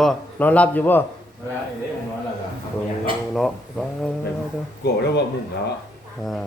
บ่นอนรับอยู่บ่เวลาไอ้เรื่องนอนแล้วก็โอ้เนาะว้าวโกรธแล้วว่ามุ่งแล้วอ่า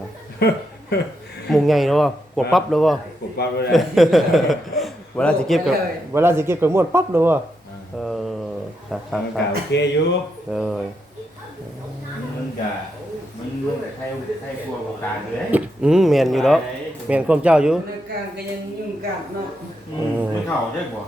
มุงใหญ่แล้วบ่กวบปั๊บแล้วบ่ กดปั๊บไปเลย เวลาสิเก็บกับเวลาสิเก็บกับม้วนปั๊บแล้วบ่เออครับคมัรับนครัก็บโอเคอยู่เออมันก็มันใช้ใช้ครัวกับการเลยอืมแม่นอยู่เนาะแม่นความเจ้าอยู่ในการก็ยังยุ่งกับเนาะไม่เข้าใช่บ่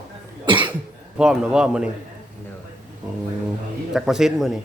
พร้อมแล้วบ่มื้อนี้อืม จักเปอร์เซ็นต์มื้อนี้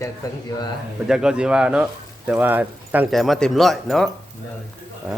จักสังสิว่าปัจจัยก็สิว่าเนาะแต่ว่าตั้งใจมาเต็มร้อยเนาะเลยอ่า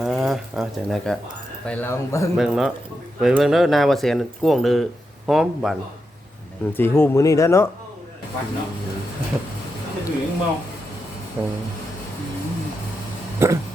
เอาจากนั้นก็ไปลองเบิ่งเบิ่งเนาะไปเบิ่งเนาะหน้าบ่แสนกวางเด้อหอมบันอืมสิฮู้มื้อนี้แล้วเนาะฟันเนาะจะถือยังเมาเออ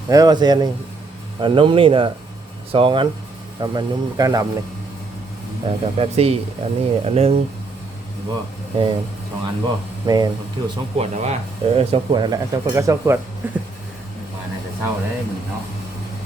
แล้วว่าแสนนี่อันนมนี่น่ะสองอันกับอันนมกาดำนี่เอ่อกับเป๊ปซี่ อันนี้อันหนึงบ่แม่นสองอันบ่แม่นผมถือสองขวดแล้วว่าเออสองขวดนั่นแหละสองขวดก็สองขวดมาน่าจะเศร้าได้มันเนาะ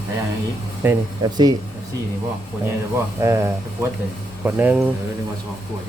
แต่อย่างนี้นี่นี่เป๊ปซี่ซี่นี่บ่ขวดใหญ่เลยบ่เออจะขวดเลยขวดหนึง เออนึกว่าสองขวด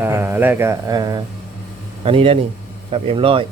อ่าแล้วก็อ่าอันนี้ได้นี่ครับเอ็มร้อย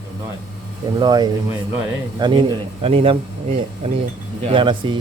เรียบร้อยเอ็มร้อยเรียบร้อยเรียบร้อยเด้อันนี้ตัวนี้อันนี้น้ำนี่อันนี้จ้ะยางละสี่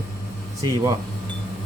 สี่บ่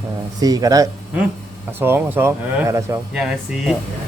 อ่าสี่ก็ได้ฮะอะสองอะสองเออยางละสองอย่างละสี่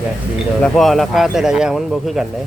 ยางสี่เลยแล้วพอราคาแต่ละอย่างมันบ่คือกันเด้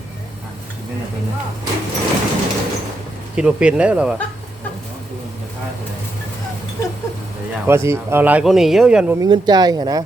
เป็นเป็นคิดว่าเป็นแล้วเหรอวะจะค่าเท่าไหร่แต่ยาวว่าสิเอาหลายกว่านี้เยอะยันบ่มีเงินจ่ายหั่นนะ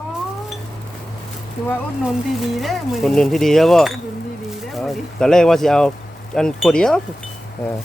อ๋อถือว่าอุดหนุนที่ดีเด้มื้อคนหนึงที่ดีแล้วบ่อุดหนุนที่ดีเด้เอมื้ออนี้ตอนแรกว่าสิเอาอันพอเดียวอ่า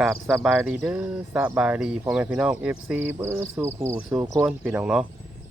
กับสบายดีเด้อสบายดีพ่อแม่พี่น้อง FC เบอร์สู่คู่สู่คนพี่น้องเนาะ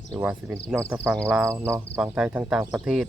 หรือว่าสิเป็นพี่น้องทางฝั่งลาวเนาะฝั่งไทยทั้งต่างประเทศ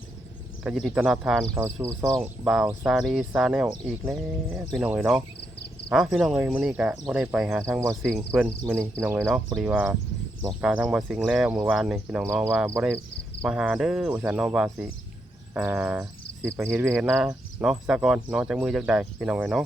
ก็ยินดีต้อนรับทานเข้าสู่ซ่องบ่าวซาดีซาแนลอีกแล้วพี่น้องเอ้ยเนาะฮะพี่น้องเอ้ยมื้อนี้ก็บ่ได้ไปหาทางบ่อสิงเพิ่นมื้อนี้พี่น้องเอ้ยเนาะพอดีว่าบอกกล่าวทางบ่อสิงแล้วเมื่อวานนี่พี่น้องเนาะว่าบ่ได้มาหาเด้อว่าซั่นเนาะว่าสิอ่าสิไปเฮ็ดเวียกเฮ็ดนาเนาะซะก่อนเนาะจักมือจักใดพี่น้องเอ้ยเนาะ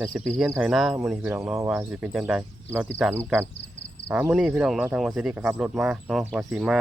แล้วสิไปเฮียนไถนามื้อนี้พี่น้องเนาะว่าสิเป็นจังใดรอติดตามนำกันหามื้อนี้พี่น้องเนาะทางวัดสิริก็ขับรถมาเนาะว่าสิมา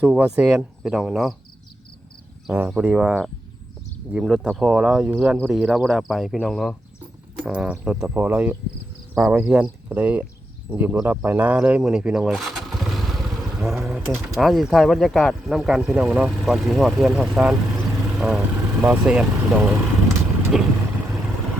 สู่วาเซนพี่น้องเนาะอ่าพอดีว่ายืมรถตะพอแล้วอยู่เพื่อนพอดีแล้วบ่ได้เอาไปพี่น้องเนาะอ่ารถตะพอเราอยู่าไว้เพื่อนก็ได้ยืมรถเอาไปหน้าเลยมื้อนี้พี่น้องเลยอ่าเด้ออ่าสิถ่ายบรรยากาศนํกันพี่น้องเนาะก่อนสิฮอดเพื่อนฮอดซานอ่าบาวเซนพี่น้องเลย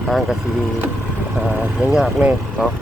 ทางก็สิอ่ายากแน่เนาะ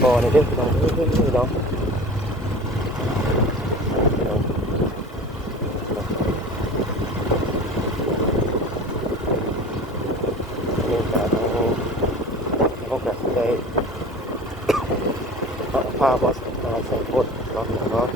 พอ่าก็นี่เด้อพี่น้องเอ้ยเอ้ยเอ้ยเนาะพี่น้องมีการเขาก็ได้พาวัสมาใส่พุทธเนาะเนาะ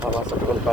พาวัสคนไป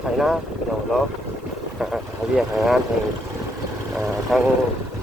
ไถนาพี่น้องเนาะ เรียกงานให้ทาง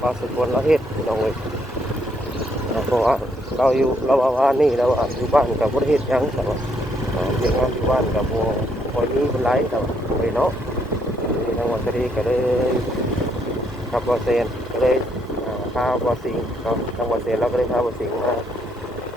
วาสุคนละเฮ็ดพี่น้องเลยเพราะว่าเราอยู่เราเอาว่านี่เราอยู่บ้านกับประเทศยังแต่ว่าเรียกงานอยู่บ้านกับบัวบัวนี้เป็นไรแต่ว่าเนาะทางวัดสรีก็เลยขับบอเซนก็เลยอ่าพาบอสิงเนาะทางบอเซนเราก็เลยพาบอสิงมา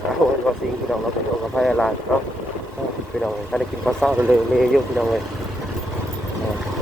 หาวันบอสิงพี่น้องเราไปโยกกับพายาลาเนาะพี่น้องถ้าได้กินข้าวเช้าเลยเลยเยอะพี่น้องเลย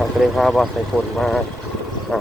เราก็เลยพาบอสใส่คนมาอ่า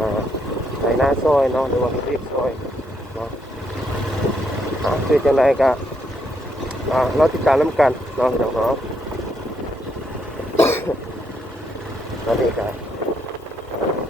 ใส่หน้าซอยเนาะหรือว่าเรียกซอยเนาะอ่าคือจังไรก็อ่าเราติดตามน้ำกันเนาะพี่น้องเนาะตอนนี้ก็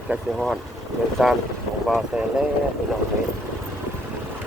กสิฮอดเงินซานของบาแซนแล้วพี่น้องเอ้ย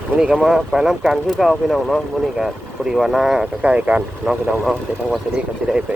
มื้อนี้ก็มาไปน้ำกันคือเก่าพี่น้องเนาะมื้อนี้ก็พอดีว่าหน้ากใกล้กันเนาะพี่น้องเนาะเดี๋ยวทางวัดสิริก็สิได้ไป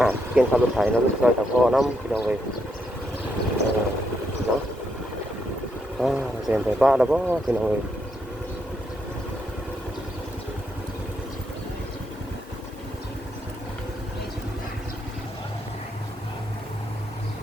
อ่าเกี่ยนขับรถไถน้ำซอยตะพอน้ำพี่น้องเอ้ยเออเนาะอ่าเสียนไปป้าแล้วบ่พี่น้องเอ้ย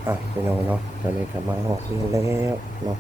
อะพี่น้องเนาะตอนนี้กลับมาออกเรียนแล้วเนาะ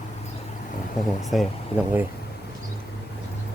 อ่าให้หัวเซ่พี่น้องเอ้ย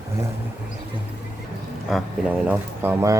อ่าอะพี่น้องเอ้ยเนาะเข้ามา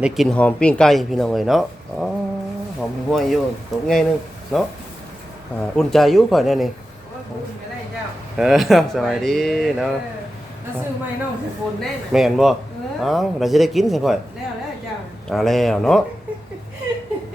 ได้กินหอมปิ้งไก่พี่น้องเอ้ยเนาะอ๋อหออมห้วยอยู่ตกง่ายหนึงเนาะอ่าอุ่นใจอยู่ข่อยเนี่ยนี่โอ้ยคุณไม่ได้เจ้าเออสบายดีเนาะเออแล้วซื้อไม้น้องสิฝนได้ไหมแม่นบ่เอ้าเราสิได้กินซะข่อยแล้วแล้วเจ้าอ่าแล้วเนาะ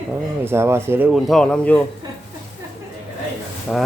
เอ้ยสาวว่าสิได้อุ่นท้องน้ำอยู่ก็ได้นะอ่า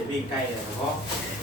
จะวิ่งใกล้เลยเพราะ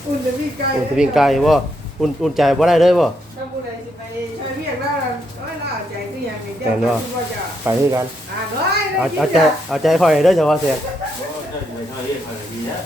อุ่นจะพี่ไก่อุ่นสิวิ่งไกลบ่อุ่นอุ่นใจบ่ได้เลยบ่ถ้าผู้ใดสิไปช่วยเรียกแล้ แม่เจ้านบ่คิดว่าจะไปคือกันอ่าด้วยเอาเอาใจเอาใจข่อยเด้อเจ้าว่าเสียโอ้เจ้าอยู่ในท่อเรียกมาดีนะ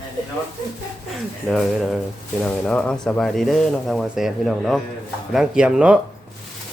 แน่นอนเด้อเด้อพี่น้องเนาะเอาสบายดีเด้อเนาะทางว่าแสนพี่น้องเนาะกำลังเกียมเนาะ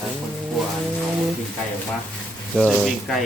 ทางคนกลัววิ่งไกลออกมาเด้อวิ่งไกล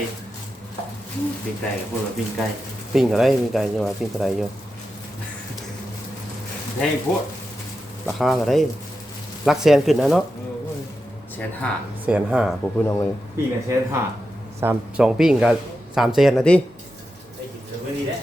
วิ่งไกลกับพวกเราวิ่งไกลปิ้งอะไรมีไก่จังหวะปิ้งอะไรอยู่ให้พวกราคาเท่าไหร่หลักแสนขึ้นนะเนาะ แชนห้าแสนห้าผมพี่น้องเลยปีกับแชนห้าสามสองปิ้งกับสามแสนนะที่ได้กินเสริมวันนี้แหละ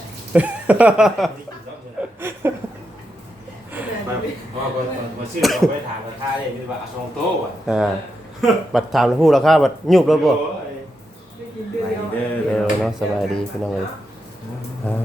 เพราะว่าคนชื่อเราไปถามราคาเลยคือว่าสองโต๊ะอะอ่าบัตรถามแล้วพูดราคาบัตรยุบแล้วบ่ได้กินเดือนเดียวเด้เอออเนาะสบายดีพี่น้องเลยอ่า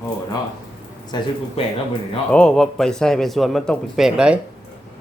โอ้เนาะใส่ชุดแปลกๆแล้วมือหนึ่งเนาะโอ้ว่าไปใส่ไปส่วนมันต้องแปลกๆได้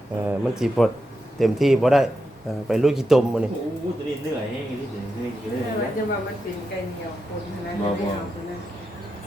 เออมันจีบดเต็มที่บ่ได้ เออไปลุยขี้ตมมื้อนี้โอ้โหตัวนี้เหนื่อยให้ที่เดี๋ยวนี่กินเลยแต่ว่าจะว่ามันเป็นไก่เหนียวคนนะไม่ได้เอาคนนั้น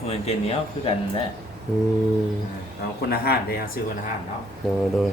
เหมือนเกมนี้คือกันแหละอืมเอาคนอาหารเลยครับซื้อคนอาหารเนาะโดยโดย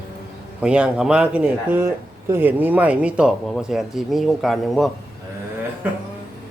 พอย่างเขามาที่นี่คือคือเห็นมีไม้มีตอกบ่ว่าแสนสิมีโครงการหยังบ่เออ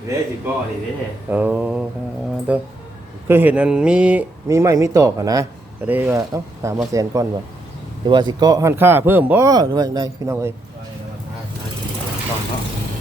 เด้สิก็ดิเด้เออเด้อคือเห็นอันมีมีไม้มีตอกอะนะก็ได้ว่าเอ้าถามว่าแสนก่อนบ่หรือว่าสิเกาะหันค่าเพิ่มบ่หรือว่าจังไดพี่น้องเอ้ยต้อง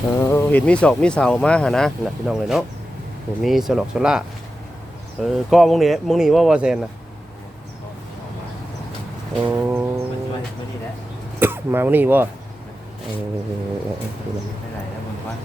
เนาะเออเห็นมีศอกมีเสามาหานะน่ะพี่น้องเลยเนาะเห็นมีสลอกสล่าเออเก็มงนี้มงนี้ว่าว่าแสนน่ะโอ้มันช่วยไม่ดีแล้วมามงนี้บ่เออเออเออเออไม่ไรแล้วมันวัด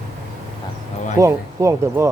ตัดเอาไว้กว้างกว้างเติบบ่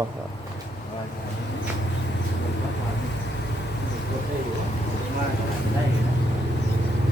ได้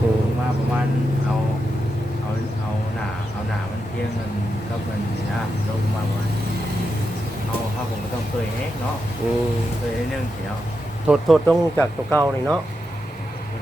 เออมาประมาณเอา เอาเอาหนาเอาหนามันเพียงเงินก็เงินนะลงมาประมาณเอาถ้าผมก็ต้องเคยเองเนาะอืมเคยได้เรื่องเดียวโทษโทษต้องจากตัวเก่านี่เนาะ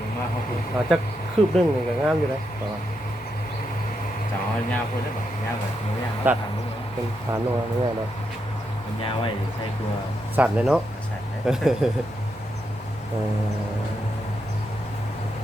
ลงมาเขาพูดอาจจะคืบหนึงนี่ก็งามอยู่เลยจะเอายาพูดได้แบบยาแบบนู้นยาตัดทางนู้นเป็นฐานโน้นนี่เนาะมันยาไว้ใช้ตัวสั่นเลยเนาะใส่ได้เออ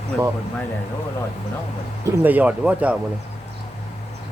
เหมือนคนไม่เลยโอ้ลอยอยู่บนน้องเหมือนได้หยอดอยู่ว่าเจ้ามื้อนี้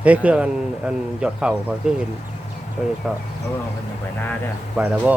เฮ้ยเครื่องอันอันหยอดเข่าก็คือเห็นเออก็เออมันยังไปหน้าด้วยไปแล้วบ่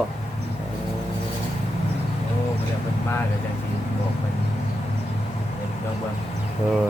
โอ้มันยังเป็นมากเลยจังสีบอกมันเป็นเบื้องเบื้องเออ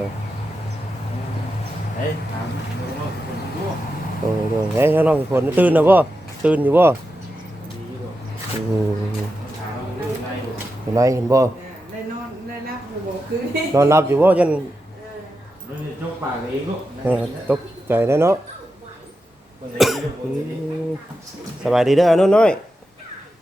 เฮ้ยถามดูว่าคนดูเออเออเฮ้ยข้างนอกคนตื่นนะบ่ตื่นอยู่บ่ดีอยู่อืมถามดูในดูเห็นไหมเห็นบ่ คืนนี้นอนหลับอยู่บ่ยันมันจะจกปากเองลูกเออตกใจได้เนาะคนไหนลูกคอืนนี้มสบายดีเด้ออนุ่นน้อย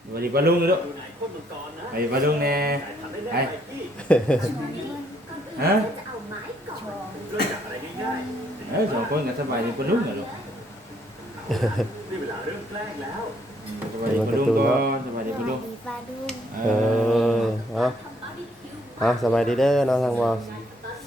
สวัสดีป้าลุงเลยลูกไอ้ป้าลุงแน่ไอ้ฮะเออสองคนกันสบายดีป้าลุงเหรอลูกสบายดีป้าลุงก็สบายดีป้าลุงเออเอาเอาสบายดีเด้อเนาะทางว่า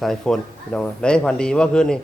สายฝนพี่น้องได้พันดีบ่คืนนี่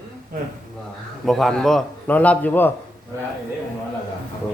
ว่าบ่พันบ่นอนหลับอยู่บ่เวลาไอ้เด็กนอนหลับอะโอ้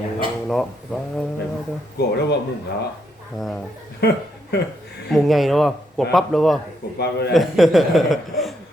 เนาะว้าวโกรธแล้วบอกมุ่งแล้วอ่ามุงใหญ่แล้วบ่กดปั๊บแล้วบ่กดปั๊บไปเลย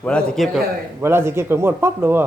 เวลาสิเก็บกับเวลาสิเก็บกับม้วนปั๊บเลยบ่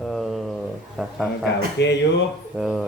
เออครับคมัรับนครักะบโอเคอยู่เออ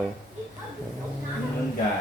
มันกะ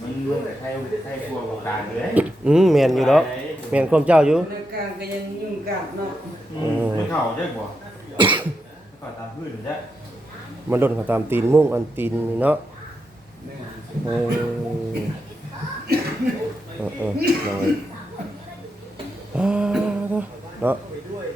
มันรวมแต่ไทยไทยครัวกับการเลยอืมแม่นอยู่เนาะ แม่นความเจ้าอยู่เรื่องการก็ยังยุ่งกันเนาะไม่เข่าใช่ป่ะเข่าตามพื้นใช่มันโดนเขาตามตีนมุ่งอันตีนนี่เนาะเออเออเออเลยอ่าเนาะ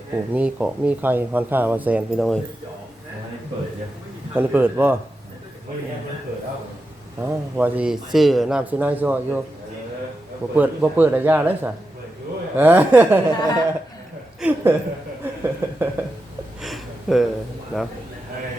โอ้มีเกาะมีไข่พันค่าว่าแซนพี่น้องเอ้ยมันเปิดเลยมันเปิดบ่ไม่มีมันเปิดเอ้าอ๋อว่าสิซื้อน้ำซื้อน้ำซออยู่บ่เปิดบ่เปิดระยะเลยซะ เออเออเนาะ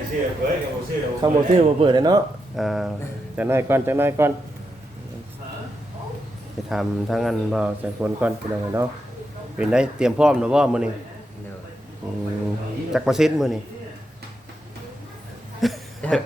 เชื่อเปิดกับชื่อข้างบนซื้อบ่เปิดเลยเนาะอ่าจังได๋ก่อนจังได๋ก่อนทำทั้งอันบ่ใจคนก่อนพี่น้องเอ้ยเนาะเป็นได้เตรียมพร้อมแล้วบ่มื้อนี้เดี๋ยวอืมจักเปอร์เซ็นต์มื้อนี้จัก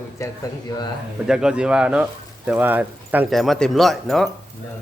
รู้จักสังสิว่าบ่จักก็สิว่าเนาะแต่ว่าตั้งใจมาเต็มร้อยเนาะ เดี๋ยว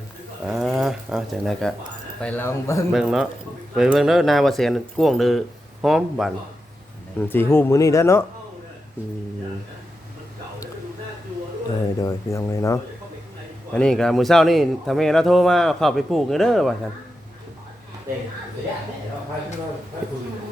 อ่าเอาจังได๋ก็ไปลองเบิ่งเบิ่งเนาะไปเบิ่งเนาะนาว่าแสนกวางเด้อหอมบันอืมสิฮู้มื้อนี้แล้วเนาะอืมเด้อเด้อพี่น้องเอ้ยเนาะอันนี้ก็มื้อเช้านี่ถ้าแม่เราโทรมาเอาเข้าไปปลูกเด้อว่าซั่น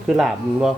คือลาบมันบ่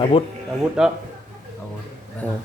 อาวุธอาวุธเนาะเอาเออ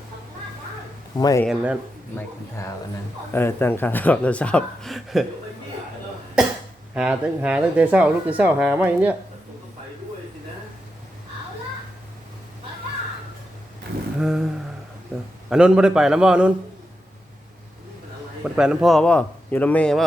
ไม่อันนั้น ไม้คันเท้าอันนั้นเออตั้งค่าโทรศัพท์หาตั้งหาตั้งแต่เช้าลูกแต่เช้าหาไม่เนี่ยเอออันนู้นไม่ได้ไปน้ำบ่อนู้นไม่ได้ไปน้ำพ่อบ่อยู่น้ำแม่บ่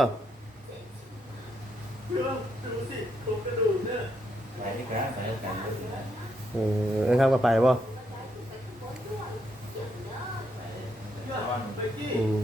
ไปที่กาไปกันเออเอ้ยครับก็ไปบ่ อืม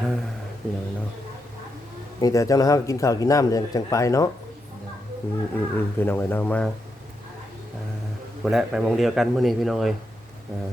เฮ้ยพี่น้องเนาะนี่แต่เจ้าหน้าที่ก็กินข้าวกินน้ำจังจังไปเนาะเดี๋ยวอืมอืมอืมพี่น้องเอ้ยเนาะมาอ่าคนละไปหมองเดียวกันมื้อนี้พี่น้องเอ้ยอ่า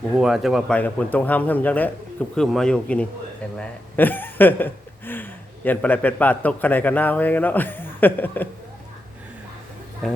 บ่ฮู้ว่าจังว่าไปกับฝนตกห้ำให้มันจักแด้คึมๆมาอยู่กินนี่จักแล้วยันปลาไหลเป็ดปลาตกขนาดกันหน้าไว้กันเนาะ เอ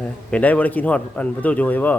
อเป็นได้บ่ได้กินฮอดอันประตูโจยบ่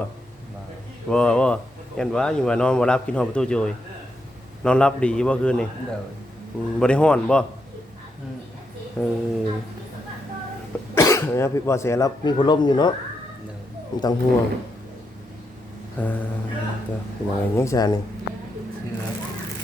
บ่บ่บ่ยันว่าอยู่ว่านอนบ่รับกินฮอดประตูโจยนอนรับดีบ่คืนนี่เดี๋ยวอืมบ่ได้ฮ้อนบ่อืมเออ เนี่ยพี่บ่าเสียรับมีพัดลมอยู่เนาะเดี๋ยวมันต้องห่วงเออเดี๋ยวเป็นยังไงยังซานี่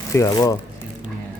เชื่อเสือบ่เชื่อเนี่ย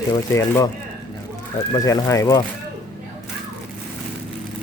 เสือบ่แสนบ่เดี๋ยวเอ้ยบ่แสนให้บ่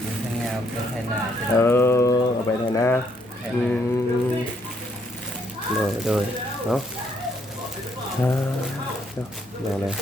มันทางแนวไปไทยนาเออเอาไปได้นะอืมโดยโดยเนาะอ่าเนาะเอาเลย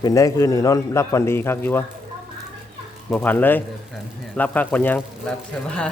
เป็นได้คืนนี่นอนรับฝันดีคักอยู่วะบ่ผันเลยเดี๋ยวกันเนี่ยรับคักปันยัง รับสบาย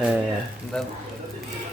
เออแบบ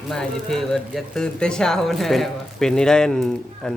มาอยู่พี่ว่าอยากตื่นแต่เช้านะเป็นเป็นนี่ได้อันอัน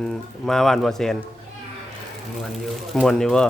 มาวันบ่แสน มวนอยู่ม่วนอยู่บ่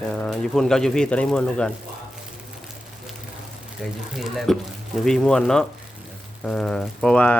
เอ่ออยู่พุ่นกับอยู่พี่ตอนนี้ม่วนทุกกัน ก็อยู่พี่แล้วมวนอยู่พี่ม่วนเนาะเอ่อเพราะว่า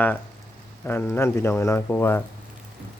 อันนั่นพี่น้องน้อยเพราะว่า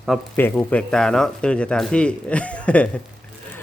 เราเปียกหูเปียกตาเนาะตื่นจากสถานที่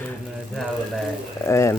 ตื่นมาเช้าแล้วแม่น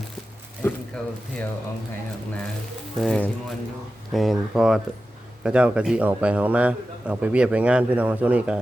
เอ็นเขาเที่ยวอองไห้ออกนาแม่นที่มวนอยู่แม่นเพอพระเจ้าก็สิออกไปห้องหน้าออกไปเวียกไปงานพี่น้องช่วงนี้ก็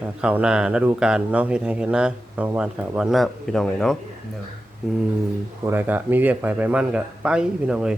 อ่าเข้าหน้าฤดูกาลเนาะเฮ็ดให้เฮ็ดหน้าเนาะบ้านข้าวบ้านหน้าพี่น้องเอ้ยเนาะเดี๋ยวอืมผู้ใดก็มีเวียกไปไปมั่นก็ไปพี่น้องเอ้ย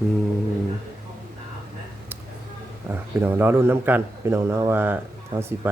อืมอะพี่น้องรอรุ่นน้ำกัน พี่น้องเนาะว่าเขาสิไป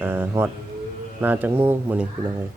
อ่าฮอดนาจังมูมื้อนี้พี่น้องเอ้ย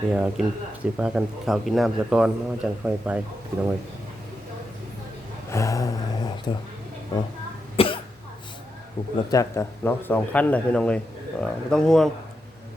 เดี๋ยวกินสิพากันข้าวกินน้ำซะก่อนเนาะจังค่อยไปพี่น้องเอ้ยอ่าเด้อเนาะ รถจักรกะเนาะ2,000ได้พี่น้องเอ้ยเอ่อบ่ต้องห่วง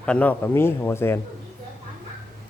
คันนอกก็มีหัวแสน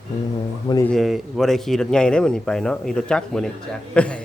อืมมื้อนี้สิบ่ได้ขี่รถใหญ่เด้มื้อนี้ไปเนาะขี่รถจักรมื้อนี้จักให้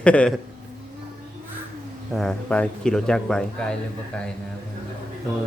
อ่าไปขี่รถจักรไปไกลหรือบ่ไกลนะเพิ่นว่าเออ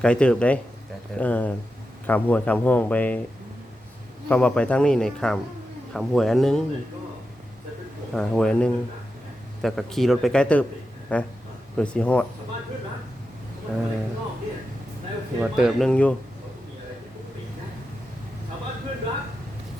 ไกลเติบเด้ไกลเติบเออข้ามห้วยข้ามห้องไปคำว่าไปทางนี้นี่ข้ามข้ามห้วยอันหนึงอ่าห้วยอันหนึงแต่ก็ขี่รถไปไกลเติบนะเพื่อสิฮอด เออว่าเติบนึงอยู่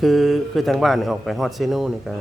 คือคือทางบ้านนี่ออกไปฮอดเซโนนี่ก็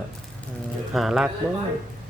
หาลักบ่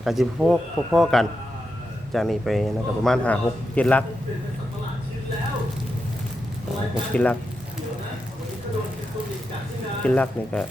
ก็สิพอพอๆกัน จากนี้ไปนะครับประมาณ5 6 7ลักหกกิลักกิลักนี่ก็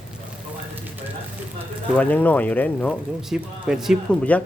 คือว่ายังน้อยอยู่เด้เนาะ10เป็น10พุ่นบ่ยัก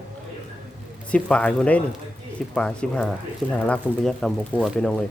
10ปลายพุ่นได้นี่ 10ปลาย15 15ลักพุ่นบ่ยักตามบ่กลัวพี่น้องเอ้ย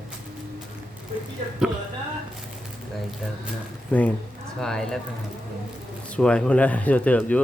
ไกลเติบนะแม่นสายแล้วก็ครับช่วยพุ่นแล้วช่วยเติบอยู่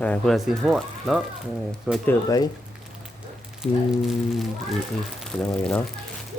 อ่าเพื่อสิฮอดเนาะเออช่วยเติบได้อืมอืมอืมเป็นจังไงเนาะ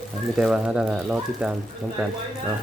อ่ามีแต่ว่าหาทางรอติดตามนํกันเนาะ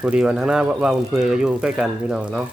พอดีวันข้างหน้าว่าว่าบุญเพยก็อยู่ใกล้กันพี่น้องเนาะ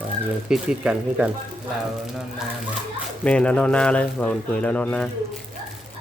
อ่าอยู่คิดคิดกันคิดกันเรานอนนาเลยแม่แล้วนอนหน้าเลยว่ามันตุยแล้วนอนหน้า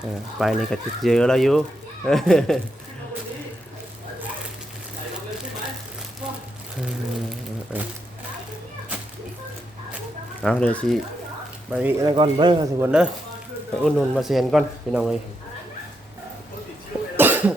เออไปนี่ก็จะเจอแล้วอยู่เออเออเออเอาเดี๋ยวสิไปนั่นก่อนเบ้อสิคนเด้อไปอุ่นนุนมาเซียนก่อนพี่น้องเลย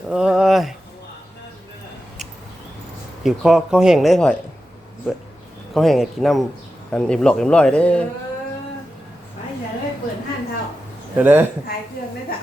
เอ้ยอยู่คอข้าวแห้งได้ข่อยเบิดข้าวแห้งอยากกินน้ำอันเอ็มหลอกเอ็มร้อยเด้เออไปอย่าเลยเปิดห้านเท่าเดี๋ยวเด้อขายเครื่องได้เท่า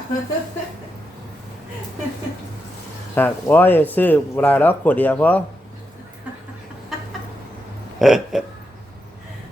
หากว่าอย่าซื้อเวลาแล้วขวดเดียวพอ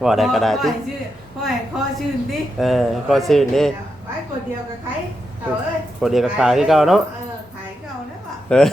ว่าได้ก็ได้ติติชื่อพ่อยคอชื่นดิเออก็ซื้อนี่ไว้กดเดียวกับใครเก่าเอ้ยขวดเดียวก็ขายคือเก่าเนาะเออขายเก่าได้ป่ะเออ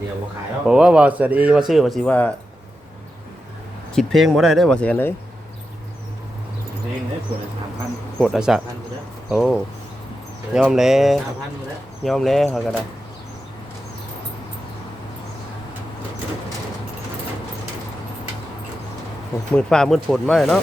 เดียวบ่ขายแล้วบอกว่าว่าจะดีมาซื้อว่าสิว่าคิดเพลงบ่ได้ได้อว่าเสียเลยเองได้ขวดละสามพันโคตรอาสะพันไปแล้วโอ้ยอมแล้วสามพันไปแล้วยอมแล้วเขาก็ได้โอ้มืดฟ้ามืดฝนมากเนาะ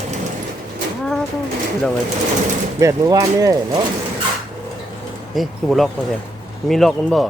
พี่น้องเลยแดดมือว่านนี่เนาะเฮ้ยคือบ่ล็อกเขาเสียมีล็อกมันบ่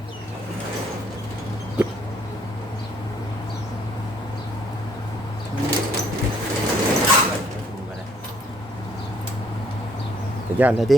จะย่านเลยดิ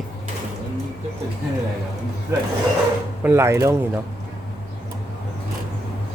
มันก็เป็นอะไรแล้วมันเพื่อนมันไหลลงนี่เนาะ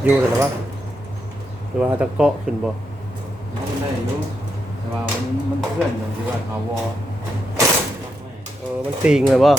อยู่เลยนะวะหรือว่าตะเกาะขึ้นบ่มันได้อยู่แต่ว่ามันมันเพื่อนอย่างที่ว่าเขาวอเออ มันติงเลยบ่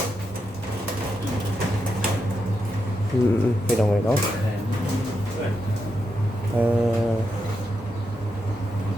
อืมอืมไม่ต้องเลยเนาะแต่เพื่อนเออ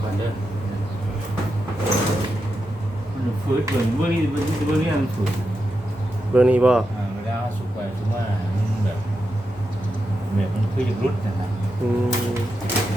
ก่อนเด้อ มันฝืดเหมือนเมื่อนี้เมื่อนี้เมื่อนี้มันฝืดเบอร์นี้บ่อ่าเวลาสุกไปสุกว่ามันแบบแบบมันคืออย่างรุดนะครับอืม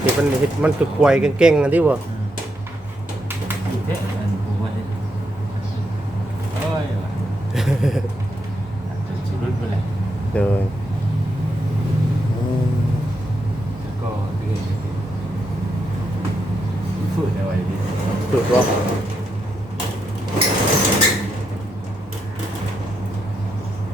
เห็ดมันเห็ดมันคือควายเก่งๆกันที่บ่อยู่เด้อันผมว่าเนี่ยโอ้ยว่ะอาจจะสุรุดไปเลยเดี๋ยวอืม แล้วก็เดือนฝืดเอาไว้ดิ สุดบ่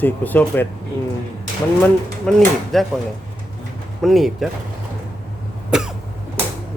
ที่กูโซเป็ดอืมมันมันมันหนีบจักกว่าไงมันหนีบจัก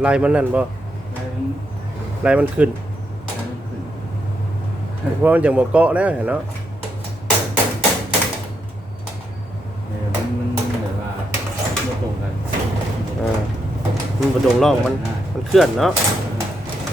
ลายมันนั่นบ่แล้วมันลายมันขึ้นแล้วมันขึ้นเพราะมันยังบ่เกาะแล้วเห็นเนาะเนี่ยมันมันแบบว่าไม่ตรงกันอ่ามันบ่ตรงร่องมันมันเคลื่อนเนาะ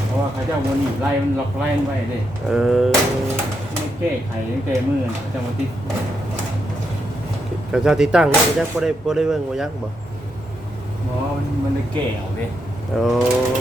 เพราะว่าเขาจะเอาวนอีกไล่มันล็อกไล่มันไว้เลยเออไม่แก้ไขตั้งแต่มือเขาจะมาติด ก็เจ้าที่ตั้งนี่จักบ่ได้บ่ได้เบิ่งบ่ยักบ่เพราะว่ามันมันได้แก้เอาเลยเออ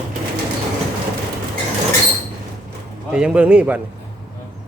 แต่ยังเบิ่งนี่บัดนี่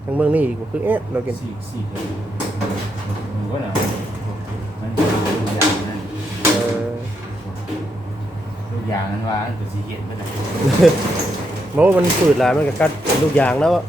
ยังเบิ่งนี่อีกบ่คือเอ๊ะเรากินสี่สี่เลยมันก็หนามันเป็นลูกยางนั่นเออลูกยางนั้นว่าอันเป็นสีเขียนไปไหนบ่ว่ามันฝืดหลายมันก็กัดลูกยางแล้วอะ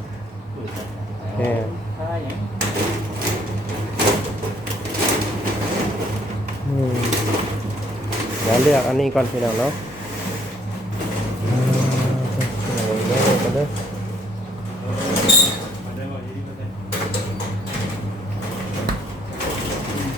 เออ ถ้าอย่าง อืมเดี๋ยวเลือกอันนี้ก่อนพี่น้องเนาะอ่าเดี๋ยวเดี๋ยวกันเด้อมาได้ว่ายี่สิบเปอร์เซ็นต์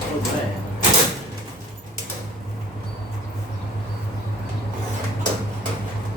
โคตรแรง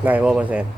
ได้บ่เปอร์เซ็นต์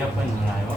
ยับไปยังไงวะ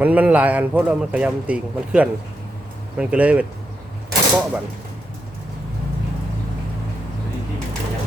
มันมันหลายอันเพราะว่ามันขยำติงมันเคลื่อน มันก็เลยแบบเกาะบัดที่ที่ยับ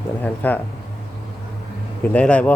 เงินหันค่าขึ้นได้ได้บ่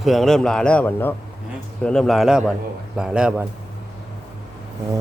เครื่องเริ่มหลายแล้วบัดเนาะนะเครื่องเริ่มหลายแล้วบัดหลายแล้วบัดอ่า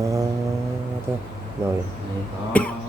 เด้อหน่อยนี่ก็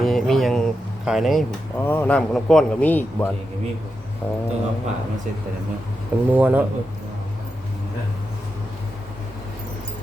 มีมีหยังขายในอ๋อน้ำกับน้ำก้อนก็มีอีกบัดเองมีอ๋อต้องเอาฝามาเสร็จแต่ละเมื่อเป็นนัวเนาะ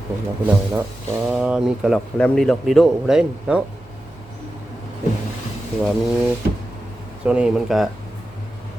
โอ้เราไปหน่อยเนาะก็มีกระหลอกแรมดีดอกดีโดได้เนาะถือว่ามีช่วงนี้มันก็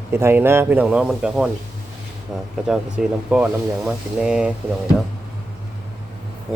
เฮ็ดไทยหน้าพี่น้องเนาะมันก็ฮ้อนอ่าก็เจ้าก็ซื้อน้ำก้อนน้ำหยังมากินแน่พี่น้องเนาะเอ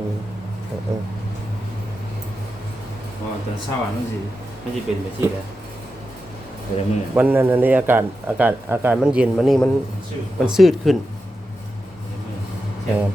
อเออเออพอตอนเช้าอะมันสิมันสิเป็นไปที่แล้วเดี๋ยวมื้อวันนั้นอันนี้อากาศอากาศอากาศมันเย็นวันนี้มันชื่อมันชืดขึ้นเดี๋ยวมื้อแทน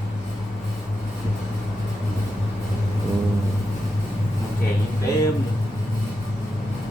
อืมโอเคเต็ม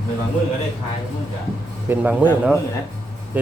เป็นบางมื้อก็ได้ขายบางมื้อก็เป็นบางมื้อเนาะบงมื้อนะ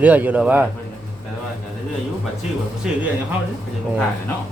เรื่อยๆอยู่แล้วว่า แต่ว่าจะเรื่อยๆอยู่บัดชื่อบัดชื่อเรื่อยๆเข้าเด้ก็จะลงทางอะเนาะ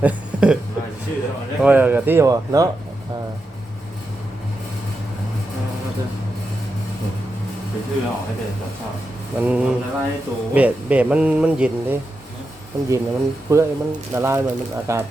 ว่าชื่อแล้วเอาเด้โอ้ยกะที่ว่เนาะอ่า ชื่อออกให้เป็นตอนเช้ามันละลายในตู้เบะเบะมันมันเย็นเด้มันเย็นนะมันเปื่อยมันละลายมันมันอากาศ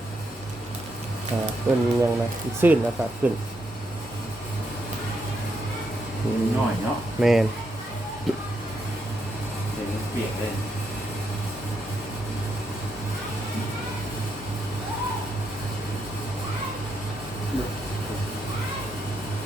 อ่าเป็นยังไงซื่นอากาศขึ้นอืมหน่อยเนาะแมนเดี๋ยวมันเปียกเลย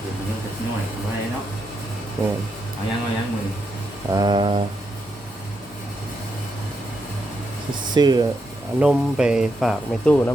เดี๋ยวมันยังจะหน่อยไว้เนาะ แมน เอายังเอายังมือ อ่า ซื้อเอานมไปฝากในตู้น้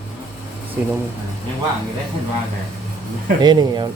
ำซื้อนมยังว่างอยู่ได้ท่านว่างแต่นี่นี่เอา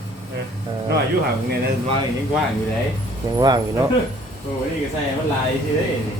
เอ่อน้อยอยู่ห่างเนี่ยนะว่างอย่างนี้ว่างอยู่ได้ยังว่างอยู่เนาะโอ้ยนี่ก็ใส่มันลายที่ได้นี่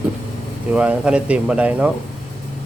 ถือว่ายังท่านได้เต็มบันไดเนาะ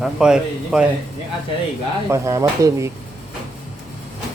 ฮะค่อยค่อยยังอาจจะได้อีกหลายค่อยหามาเติมอีก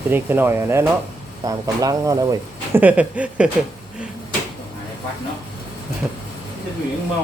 ทีนิดหน่อยอะแน่เนาะตามกำลังเขาแล้วเว้ยต้องหายฟัดเนาะจะอยู่ยังเมา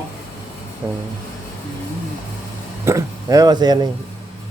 เออแล้วว่าเซียนนี่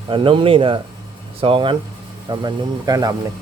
อันนมนี่นะสองอันกับอันนมกระดำนี่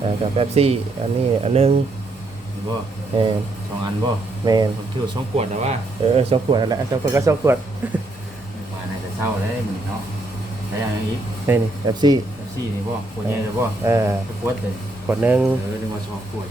เออกับเป๊ปซี่ อันนี้อันหนึงบ่แมนสองอันบ่แมนผมถือสองขวดแต่ว่าเออสองขวดนั่นแหละสองขวดก็สองขวดมาในแต่เช้าได้มือเนาะแล้วยังอีกนี่นี่เป๊ปซี่สี่นี่บ่ขวดใหญ่เลยบ่เออขวดเลยขวดหนึ่ง เออนึกว่าสองขวด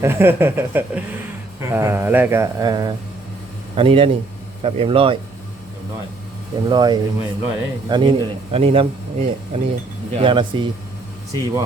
อ่าแรกอะอ่าอันนี้ได้นี่กับเอ็มร้อยเรียบร้อย เอ็มร้อยเรียบร้อยเรียบร้อยเลยอันนี้อันนี้น้ำนี่อันนี้ยางละสี่สี่บ่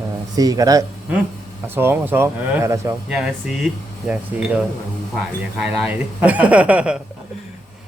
อ่าสี่ก็ได้ฮะ อะสองอะสองเออ ยางละสองอย่างละสี่ยางสี่เลยหูผ่าอย่าคลายลายดิ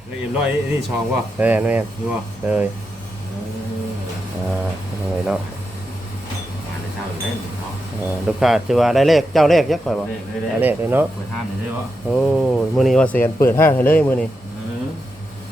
เรียบร้อยนี่ชองบ่แม่นแม่นนี่บ่เลยอ่าอะไรเนาะมาในเช้าอยู่ได้เนาะอ่าลูกค้าจะว่าได้เลขเจ้าเลขยักษ์ข่อยบ่ได้ได้ได้เลขเลยเนาะ เปิดห้ามได้บ่โอ้ยมื้อนี้ว่าเสียนเปิดห้างให้เลยมื้อนี้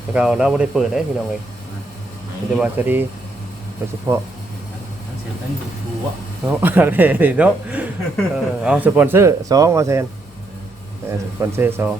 เออแต่เก่าเราบ่ได้เปิดได้พี่น้องเอ้ยแต่ว่าจะดีโดยเฉพาะทั้งเสียงทั้งดูดูอะเนาะอะไรนี่เนาะเออเอาสปอนเซอร์สองว่าแซนเออสปอนเซอร์สอง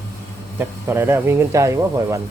จักเท่าไหร่แล้วมีเงินจ่ายบ่ข่อยวัน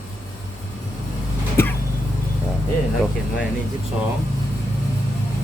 อ่าเอ๊ะเราเขียนไว้นี่สิบสอง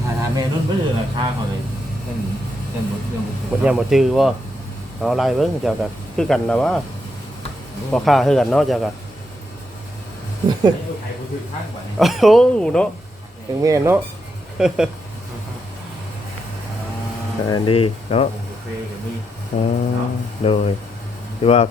ถ่ายถ่ายเมนุ่นไม่เลยราคาเขาเลยเงินเงินหมดเรื่องบ่ยังบ่จื้อบ่เอาลายเบิ่งเจ้าก็คือกันนะว่าพอค่าคือกันเนาะเจ้าก็ใครผู้ถือข้างกว่านี่โอ้โหเนาะถึงแม่นเนาะเออดีเนาะโอเคกับมีอ่าเลยที่ว่า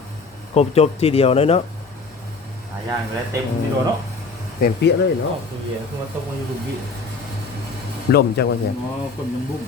ครบจบทีเดียวเลยเนาะหายางแล้วเต็มที่โดนเนาะเต็มเปี้ยเลยเนาะเนาะคือเยคือว่าต้องมาอยู่ลุมบิล่มจังว่าแซ่อ๋อคนมันบุ้ม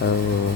เออ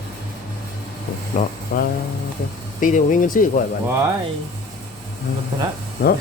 เนาะว้าตีเดียวมีเงินซื้อข่อยบัดว้ายมันชนะเนาะ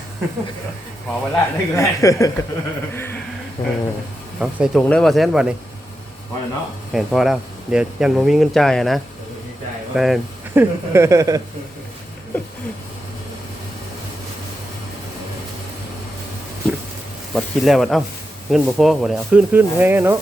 ขอเวลาได้ก็ได้เออเอาใส่ถุงได้ว่าแสนบัดนี่พอแล้วเนาะเห็นพอแล้ว เดี๋ยวยันบ่มีเงินจ่ายอะนะดีใจแต่บัดคิดแล้วบัดเอ้าเงินบ่พอบ่ได้เอาขึ้นขึ้นแพงเนาะ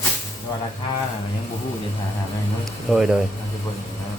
ว่าราคาน่ะมันยังบูฮู้ในฐานะอะไรเนาะโดยโดยน่าจะเบิ่งนะ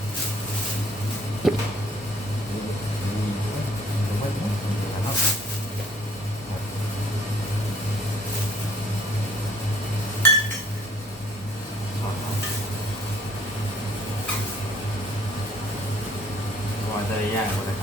ว่าจะได้ย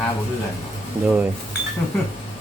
ากกว่าราคาบ่คือกันโดย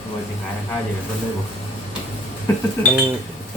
ตัวสิขายราคาเดียวกันเพิ่นเลยบ่มัน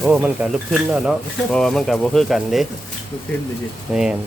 โอ้มันก็ลุกขึ้นแล้วเนาะเพราะว่ามันก็บ่คือกันเด้คือขึ้นเลยสิแม่น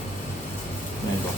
แม่นบ่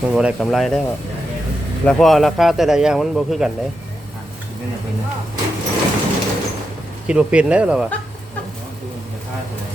มันบ่ได้กำไรแล้วแล้วพอราคาแต่ละอย่างมันบ่คือกันเด้ไม่ได้เป็นนะคิดว่าเป็นแล้วล่ะว่ะคือราคาเท่าไหร่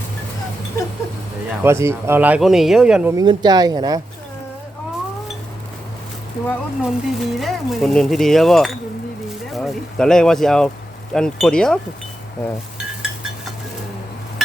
แต่ยากว่าสิเอาหลายกว่านี้เยอะยันบ่มีเงินจ่ายหันนะเอออ๋อ คือว่าอุดหนุนที่ดีเด้อมื้อคนหนึงที่ดีแล้วบ่อุดหนุนที่ดีเด้อเอมื้ออนี้ตอนแรกว่าสิเอาอันคนเดียวเออ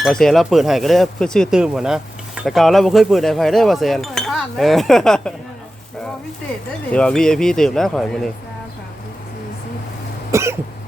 ว่าเซนเราเปิดให้ก็ได้เพื่อชื่อตื้มหัวนะแต่เก่าเราบ่เคยเปิดให้ไผได้ว่าเซนเปิดร้านเอแล้อวพิเศษได้เลยถือว่า VIP ตื้มนะข่อยมื้อนี้ สามสามสี่สิบหกสิบ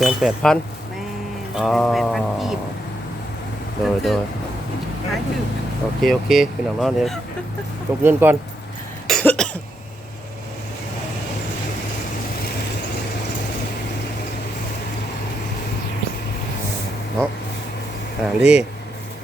ส่งว่าแสนแปดพันแม่อ๋อแปดพันกีบโดยโดยขายถึงโอเคโอเคพี่น้องเนาะเดี๋ยวจบเงินก่อนเนาะอ่าดี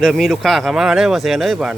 เริ่มมีลูกค้าเข้ามาได้ว่าเสียนเอ้ยบาน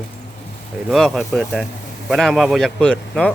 เห็นว่าคอยเปิดแต่ว่าน้าว่าบ่อยากเปิดเนาะ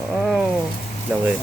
อ้าวน้องเอ้ย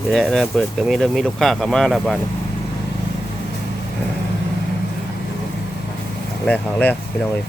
เดี๋ยวเริ่มเปิดก็มีเริ่มมีลูกค้าเข้ามาแล้วบานหัก แรกหักแรกพี่น้องเอ้ย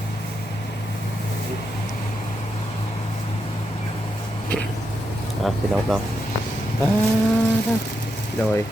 อะพี่น้องเนาะอ่าพี่น้องเอ้ย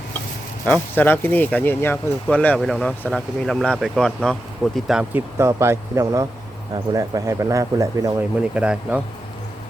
เอาสำหรับที่นี่ก็ยืนยาวพอสมควรแล้วพี่น้องเนาะสำหรับที่นี่ลำลาไปก่อนเนาะโปรดติดตามคลิปต่อไปพี่น้องเนาะอ่าผู้แหละไปให้บรรณาผู้แหละพี่น้องเอ้ยมื้อนี้ก็ได้เนาะ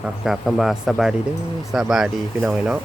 อะกราบคำว่าสบายดีเด้อสบายดีพี่น้องเอ้ยเนาะ